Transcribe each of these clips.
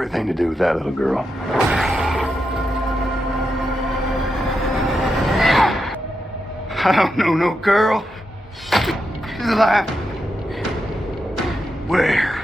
everything to do with that little girl. I don't know no girl. She's alive. Where?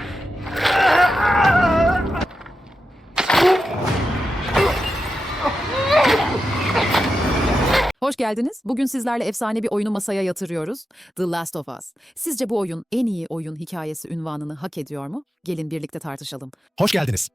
Hoş geldiniz. Bugün sizlerle efsane bir oyunu masaya yatırıyoruz. The Last of Us. Sizce bu oyun en iyi oyun hikayesi ünvanını hak ediyor mu? Gelin birlikte tartışalım. Hoş geldiniz.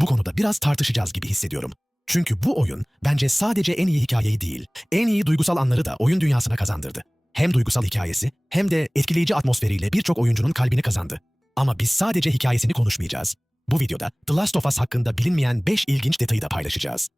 Bu konuda biraz tartışacağız gibi hissediyorum. Çünkü bu oyun bence sadece en iyi hikayeyi değil, en iyi duygusal anları da oyun dünyasına kazandırdı. Hem duygusal hikayesi hem de etkileyici atmosferiyle birçok oyuncunun kalbini kazandı. Ama biz sadece hikayesini konuşmayacağız. Bu videoda The Last of Us hakkında bilinmeyen 5 ilginç detayı da paylaşacağız.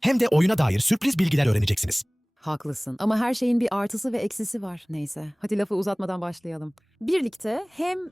Hem de oyuna dair sürpriz bilgiler öğreneceksiniz. Haklısın ama her şeyin bir artısı ve eksisi var. Neyse, hadi lafı uzatmadan başlayalım. Birlikte hem e,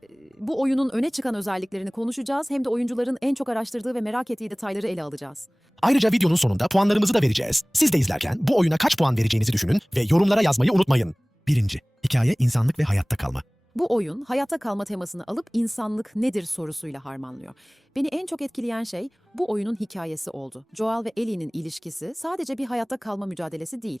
bu oyunun öne çıkan özelliklerini konuşacağız hem de oyuncuların en çok araştırdığı ve merak ettiği detayları ele alacağız. Ayrıca videonun sonunda puanlarımızı da vereceğiz. Siz de izlerken bu oyuna kaç puan vereceğinizi düşünün ve yorumlara yazmayı unutmayın. Birinci, hikaye insanlık ve hayatta kalma. Bu oyun hayatta kalma temasını alıp insanlık nedir sorusuyla harmanlıyor. Beni en çok etkileyen şey bu oyunun hikayesi oldu. Joel ve Ellie'nin ilişkisi sadece bir hayatta kalma mücadelesi değil,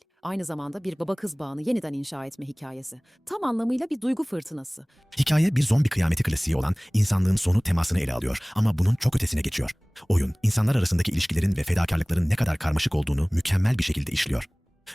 aynı zamanda bir baba kız bağını yeniden inşa etme hikayesi. Tam anlamıyla bir duygu fırtınası. Hikaye bir zombi kıyameti klasiği olan insanlığın sonu temasını ele alıyor ama bunun çok ötesine geçiyor. Oyun, insanlar arasındaki ilişkilerin ve fedakarlıkların ne kadar karmaşık olduğunu mükemmel bir şekilde işliyor.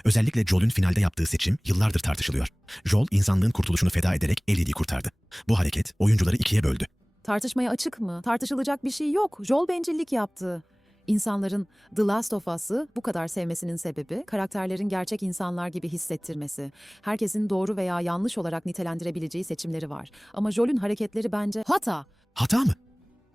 Özellikle Joel'ün finalde yaptığı seçim yıllardır tartışılıyor. Joel, insanlığın kurtuluşunu feda ederek Ellie'yi kurtardı. Bu hareket oyuncuları ikiye böldü. Tartışmaya açık mı? Tartışılacak bir şey yok. Joel bencillik yaptı. İnsanların The Last of Us'ı bu kadar sevmesinin sebebi karakterlerin gerçek insanlar gibi hissettirmesi. Herkesin doğru veya yanlış olarak nitelendirebileceği seçimleri var. Ama Joel'ün hareketleri bence hata. Hata mı?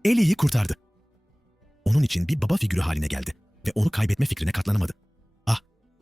Ellie'yi kurtardı. Onun için bir baba figürü haline geldi ve onu kaybetme fikrine katlanamadı.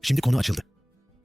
Şimdi konu açıldı.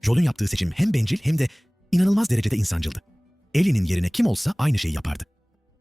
Joel'ün yaptığı seçim hem bencil hem de inanılmaz derecede insancıldı. Ellie'nin yerine kim olsa aynı şeyi yapardı.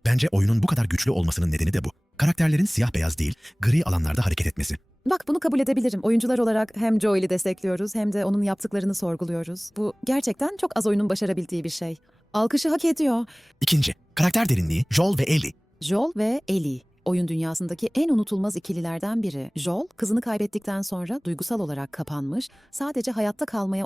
Bence oyunun bu kadar güçlü olmasının nedeni de bu. Karakterlerin siyah beyaz değil, gri alanlarda hareket etmesi. Bak bunu kabul edebilirim. Oyuncular olarak hem Joel'i destekliyoruz hem de onun yaptıklarını sorguluyoruz. Bu gerçekten çok az oyunun başarabildiği bir şey. Alkışı hak ediyor. İkinci, karakter derinliği Joel ve Ellie. Joel ve Ellie. Oyun dünyasındaki en unutulmaz ikililerden biri. Joel, kızını kaybettikten sonra duygusal olarak kapanmış, sadece hayatta kalmaya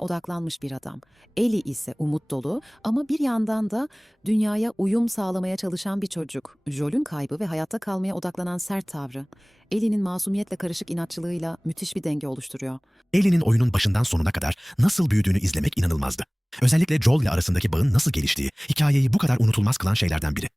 odaklanmış bir adam. Ellie ise umut dolu ama bir yandan da dünyaya uyum sağlamaya çalışan bir çocuk. Joel'ün kaybı ve hayatta kalmaya odaklanan sert tavrı. Ellie'nin masumiyetle karışık inatçılığıyla müthiş bir denge oluşturuyor. Ellie'nin oyunun başından sonuna kadar nasıl büyüdüğünü izlemek inanılmazdı. Özellikle Joel ile arasındaki bağın nasıl geliştiği, hikayeyi bu kadar unutulmaz kılan şeylerden biri.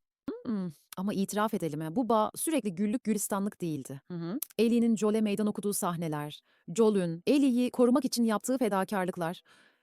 Ama itiraf edelim ha, bu bağ sürekli güllük gülistanlık değildi. Hı hı. Ellie'nin Joel'e meydan okuduğu sahneler, Joel'ün Ellie'yi korumak için yaptığı fedakarlıklar.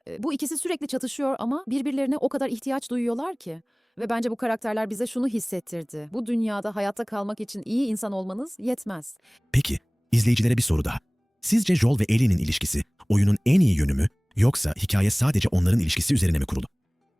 E, Bu ikisi sürekli çatışıyor ama birbirlerine o kadar ihtiyaç duyuyorlar ki. Ve bence bu karakterler bize şunu hissettirdi. Bu dünyada hayatta kalmak için iyi insan olmanız yetmez. Peki, izleyicilere bir soru daha. Sizce Joel ve Ellie'nin ilişkisi oyunun en iyi yönü mü yoksa hikaye sadece onların ilişkisi üzerine mi kurulu?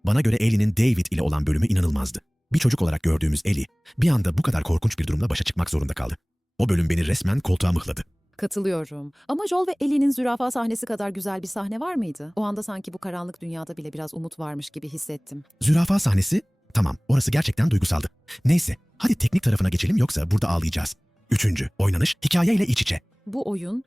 Bana göre Ellie'nin David ile olan bölümü inanılmazdı. Bir çocuk olarak gördüğümüz Ellie bir anda bu kadar korkunç bir durumla başa çıkmak zorunda kaldı. O bölüm beni resmen koltuğa mıhladı. Katılıyorum. Ama Joel ve Ellie'nin zürafa sahnesi kadar güzel bir sahne var mıydı? O anda sanki bu karanlık dünyada bile biraz umut varmış gibi hissettim. Zürafa sahnesi, tamam orası gerçekten duygusaldı. Neyse, hadi teknik tarafına geçelim yoksa burada ağlayacağız. Üçüncü, oynanış hikayeyle iç içe. Bu oyun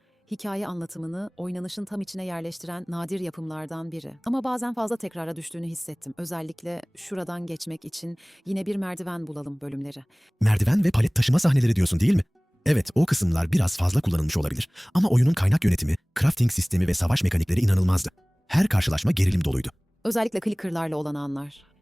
hikaye anlatımını oynanışın tam içine yerleştiren nadir yapımlardan biri. Ama bazen fazla tekrara düştüğünü hissettim. Özellikle şuradan geçmek için yine bir merdiven bulalım bölümleri. Merdiven ve palet taşıma sahneleri diyorsun değil mi? Evet, o kısımlar biraz fazla kullanılmış olabilir. Ama oyunun kaynak yönetimi, crafting sistemi ve savaş mekanikleri inanılmazdı. Her karşılaşma gerilim doluydu. Özellikle clicker'larla olan anlar.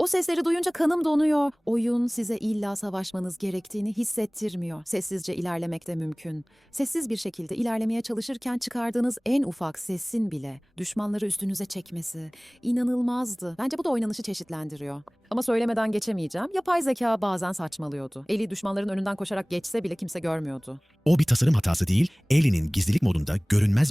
O sesleri duyunca kanım donuyor. Oyun size illa savaşmanız gerektiğini hissettirmiyor. Sessizce ilerlemek de mümkün. Sessiz bir şekilde ilerlemeye çalışırken çıkardığınız en ufak sesin bile düşmanları üstünüze çekmesi inanılmazdı. Bence bu da oynanışı çeşitlendiriyor. Ama söylemeden geçemeyeceğim. Yapay zeka bazen saçmalıyordu. Eli düşmanların önünden koşarak geçse bile kimse görmüyordu. O bir tasarım hatası değil, Ellie'nin gizlilik modunda görünmez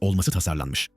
olması tasarlanmış.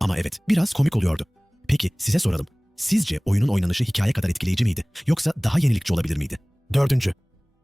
Ama evet, biraz komik oluyordu. Peki size soralım. Sizce oyunun oynanışı hikaye kadar etkileyici miydi? Yoksa daha yenilikçi olabilir miydi? Dördüncü.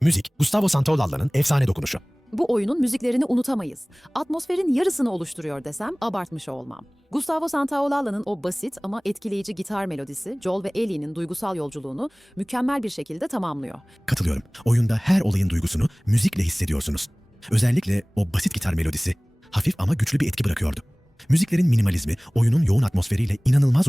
Müzik, Gustavo Santaolalla'nın efsane dokunuşu. Bu oyunun müziklerini unutamayız. Atmosferin yarısını oluşturuyor desem abartmış olmam. Gustavo Santaolalla'nın o basit ama etkileyici gitar melodisi Joel ve Ellie'nin duygusal yolculuğunu mükemmel bir şekilde tamamlıyor. Katılıyorum. Oyunda her olayın duygusunu müzikle hissediyorsunuz. Özellikle o basit gitar melodisi hafif ama güçlü bir etki bırakıyordu. Müziklerin minimalizmi oyunun yoğun atmosferiyle inanılmaz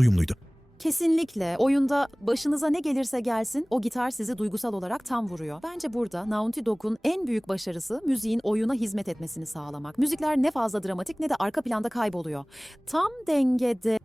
uyumluydu. Kesinlikle oyunda başınıza ne gelirse gelsin o gitar sizi duygusal olarak tam vuruyor. Bence burada Naughty Dog'un en büyük başarısı müziğin oyuna hizmet etmesini sağlamak. Müzikler ne fazla dramatik ne de arka planda kayboluyor. Tam dengede.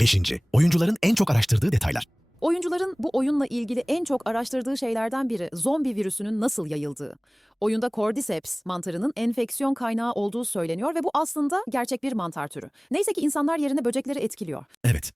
5. Oyuncuların en çok araştırdığı detaylar. Oyuncuların bu oyunla ilgili en çok araştırdığı şeylerden biri zombi virüsünün nasıl yayıldığı. Oyunda Cordyceps mantarının enfeksiyon kaynağı olduğu söyleniyor ve bu aslında gerçek bir mantar türü. Neyse ki insanlar yerine böcekleri etkiliyor. Evet.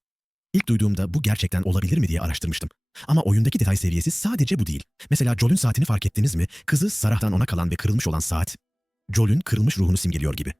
İlk duyduğumda bu gerçekten olabilir mi diye araştırmıştım. Ama oyundaki detay seviyesi sadece bu değil. Mesela Joel'ün saatini fark ettiniz mi? Kızı Sarah'tan ona kalan ve kırılmış olan saat. Joel'ün kırılmış ruhunu simgeliyor gibi.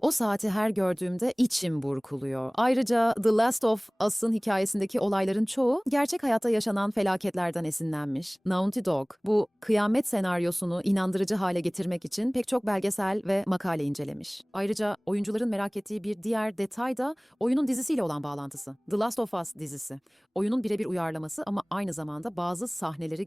O saati her gördüğümde içim burkuluyor. Ayrıca The Last of Us'ın hikayesindeki olayların çoğu gerçek hayatta yaşanan felaketlerden esinlenmiş. Naughty Dog bu kıyamet senaryosunu inandırıcı hale getirmek için pek çok belgesel ve makale incelemiş. Ayrıca oyuncuların merak ettiği bir diğer detay da oyunun dizisiyle olan bağlantısı. The Last of Us dizisi. Oyunun birebir uyarlaması ama aynı zamanda bazı sahneleri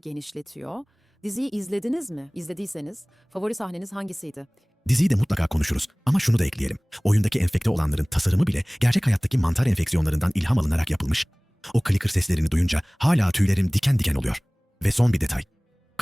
genişletiyor. Diziyi izlediniz mi? İzlediyseniz favori sahneniz hangisiydi? Diziyi de mutlaka konuşuruz. Ama şunu da ekleyelim. Oyundaki enfekte olanların tasarımı bile gerçek hayattaki mantar enfeksiyonlarından ilham alınarak yapılmış. O clicker seslerini duyunca hala tüylerim diken diken oluyor. Ve son bir detay.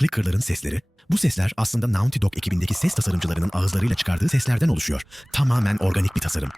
Clicker'ların sesleri, bu sesler aslında Naughty Dog ekibindeki ses tasarımcılarının ağızlarıyla çıkardığı seslerden oluşuyor. Tamamen organik bir tasarım.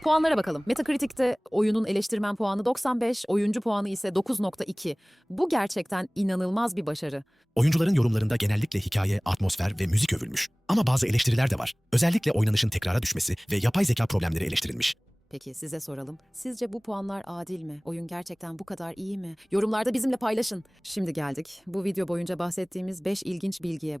Puanlara bakalım. Metacritic'te oyunun eleştirmen puanı 95, oyuncu puanı ise 9.2. Bu gerçekten inanılmaz bir başarı. Oyuncuların yorumlarında genellikle hikaye, atmosfer ve müzik övülmüş. Ama bazı eleştiriler de var. Özellikle oynanışın tekrara düşmesi ve yapay zeka problemleri eleştirilmiş. Peki size soralım. Sizce bu puanlar adil mi? Oyun gerçekten bu kadar iyi mi? Yorumlarda bizimle paylaşın. Şimdi geldik. Bu video boyunca bahsettiğimiz 5 ilginç bilgiye.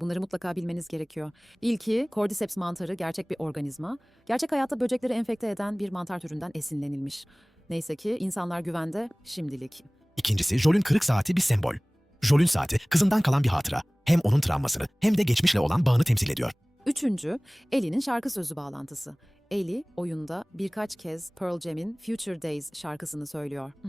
Bunları mutlaka bilmeniz gerekiyor. İlki, Cordyceps mantarı gerçek bir organizma. Gerçek hayatta böcekleri enfekte eden bir mantar türünden esinlenilmiş. Neyse ki insanlar güvende şimdilik. İkincisi, Joel'ün kırık saati bir sembol. Joel'ün saati kızından kalan bir hatıra. Hem onun travmasını hem de geçmişle olan bağını temsil ediyor. Üçüncü, Ellie'nin şarkı sözü bağlantısı. Ellie oyunda birkaç kez Pearl Jam'in Future Days şarkısını söylüyor. Hı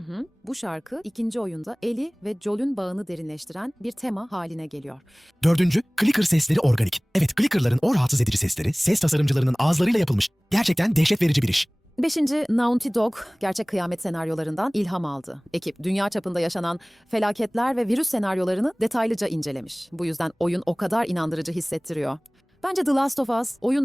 hı. Bu şarkı ikinci oyunda Ellie ve Joel'ün bağını derinleştiren bir tema haline geliyor. Dördüncü, clicker sesleri organik. Evet, clickerların o rahatsız edici sesleri ses tasarımcılarının ağızlarıyla yapılmış. Gerçekten dehşet verici bir iş. Beşinci, Naughty Dog gerçek kıyamet senaryolarından ilham aldı. Ekip dünya çapında yaşanan felaketler ve virüs senaryolarını detaylıca incelemiş. Bu yüzden oyun o kadar inandırıcı hissettiriyor. Bence The Last of Us oyun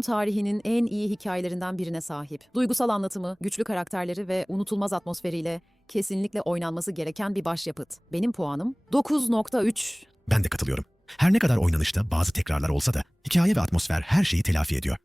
tarihinin en iyi hikayelerinden birine sahip. Duygusal anlatımı, güçlü karakterleri ve unutulmaz atmosferiyle kesinlikle oynanması gereken bir başyapıt. Benim puanım 9.3. Ben de katılıyorum. Her ne kadar oynanışta bazı tekrarlar olsa da hikaye ve atmosfer her şeyi telafi ediyor.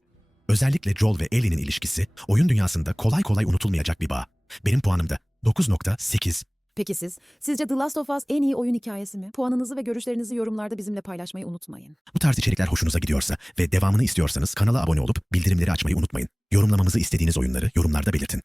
Özellikle Joel ve Ellie'nin ilişkisi oyun dünyasında kolay kolay unutulmayacak bir bağ. Benim puanım da 9.8. Peki siz? Sizce The Last of Us en iyi oyun hikayesi mi? Puanınızı ve görüşlerinizi yorumlarda bizimle paylaşmayı unutmayın. Bu tarz içerikler hoşunuza gidiyorsa ve devamını istiyorsanız kanala abone olup bildirimleri açmayı unutmayın. Yorumlamamızı istediğiniz oyunları yorumlarda belirtin.